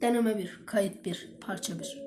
Deneme 1, kayıt 1, parça 1.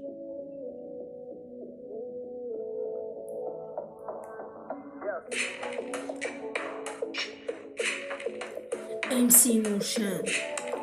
MC Nurşen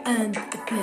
and Epe.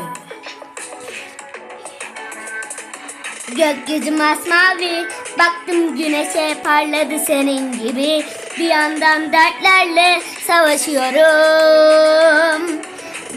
Gökyüzü masmavi Baktım güneşe parladı senin gibi Bir yandan dertlerle savaşıyorum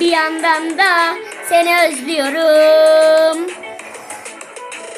Bir yandan da seni özlüyorum.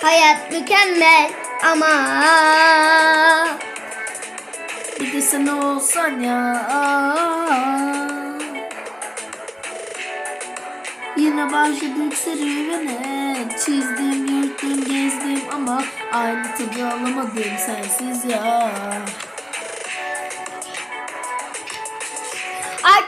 Hayat mükemmel ama Bir de sen olsan ya. Yine başladık serüvene Çizdim, yırttım, gezdim ama Aynı tadı alamadım sensiz ya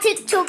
Artık çok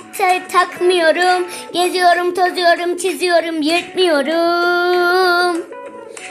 takmıyorum. Geziyorum, tozuyorum, çiziyorum, yırtmıyorum.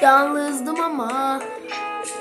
Yalnızdım ama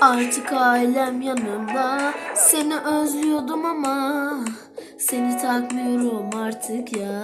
Artık ailem yanımda. Seni özlüyordum ama Seni takmıyorum artık ya.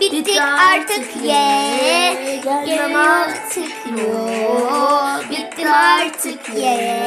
Bitti artık ye. Gelmem artık yok Bittim artık ye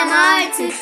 Gelmem artık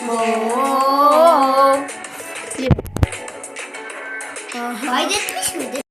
Aha, Kaydetmiş miydin?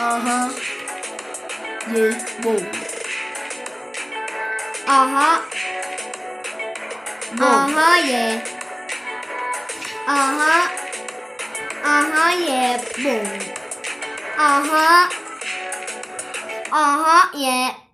aha. Ye, wow, Aha. Wow Aha ye. Aha. Aha ye Bum Aha. Aha ye